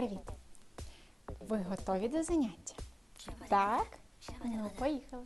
Привіт! Ви готові до заняття? Так? Ну, поїхали.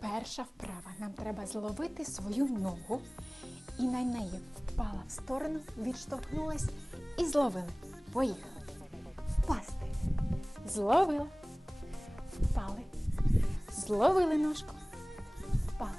Перша вправа. Нам треба зловити свою ногу і на неї впала в сторону, відштовхнулась і зловили. Поїхали. Впасти. Зловила. Впали. Зловили ножку. Впали.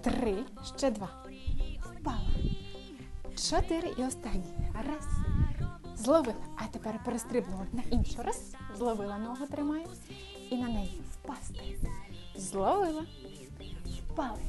Три. Ще два. Впала. Чотири і останній. Раз. Зловила. А тепер перестрибнула на іншу. Раз. Зловила ногу, тримаю. І на неї впасти. Зловила. Впали.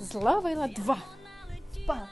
Зловила два. Впали.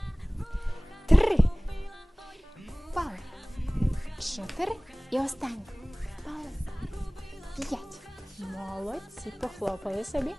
Три. Впали. Чотири. І останній. Впали. П'ять. Молодці. Похлопали собі.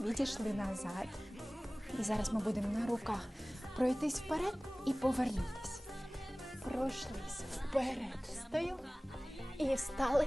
Відійшли назад. І зараз ми будемо на руках пройтись вперед і повернутись. Пройшлись вперед. Стою. І встали.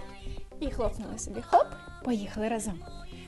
І хлопнули собі. Хоп, поїхали разом.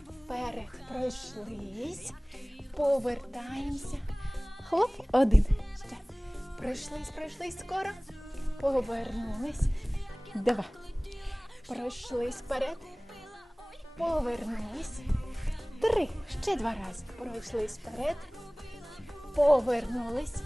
Вперед пройшлись. Повертаємося. Хлоп, один. Ще. Пройшлись, пройшлись скоро. Повернулись. Два. Пройшлись вперед. Повернулись. Три. Ще два рази. Пройшлись вперед. Повернулись.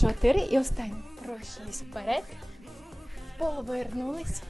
Чотири. І останній. Пройшлись вперед. Повернулись.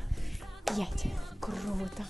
П'ять. Круто.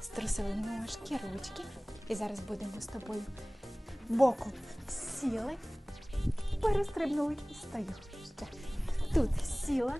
Струсили ножки, ручки. І зараз будемо з тобою боком сіли. Перестрибнули і стою. Ще. Тут сіла,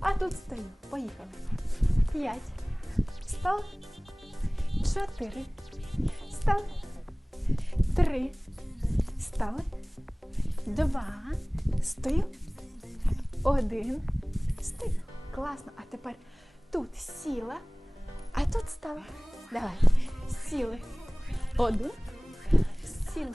а тут стою. Поїхали. П'ять. Встала. Чотири. Встали. Три. Встали. Два. Стою. Один. Стою. Класно. А тепер тут сіла, а тут стала. Давай. Сіли. Один. Сіли.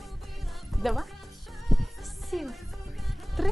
Два. Сіли. Три.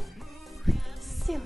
Сіли.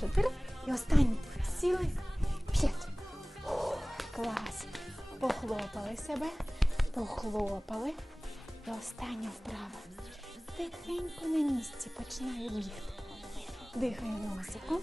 Чотири. І останній. Сіли. П'ять. Клас. Похлопали себе. Похлопали. І остання вправа. Тихенько на місці починаю бігти. Дихаю носиком.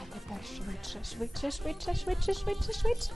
А тепер швидше, швидше, швидше, швидше, швидше, швидше.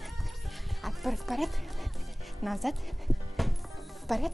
А тепер вперед, назад, вперед,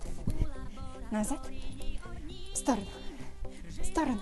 назад, в сторону, в сторону,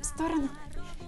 в сторону.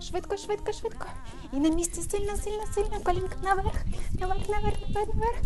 Швидко, швидко, швидко. І на місці сильно, сильно, сильно. Колінка наверх, наверх, наверх, наверх, наверх.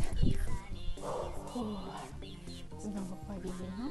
Фу. Знову повільно.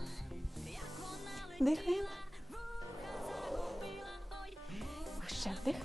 Дихаємо. Ще вдих.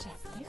Ще вдих.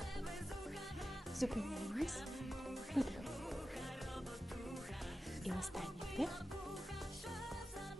І останній вдих.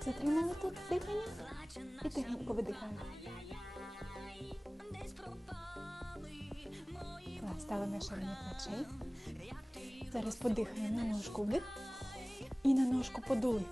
Затримали тут дихання. І тихенько видихаємо. Стали на ширині плечей. Зараз подихаємо на ножку вдих. І на ножку подули.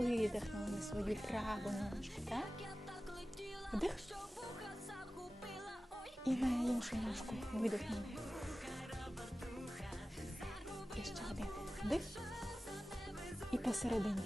Видихнули на свою праву ножку, так? Вдих. І на іншу ножку видихнули. І ще один. Вдих. І посередині.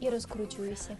І розкручуюсь як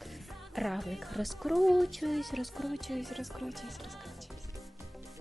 равлик. Розкручуюсь, розкручуюсь, розкручуюсь, розкручуюсь.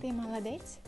Ти молодець.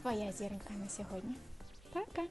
Твоя зіронька на сьогодні. Пока.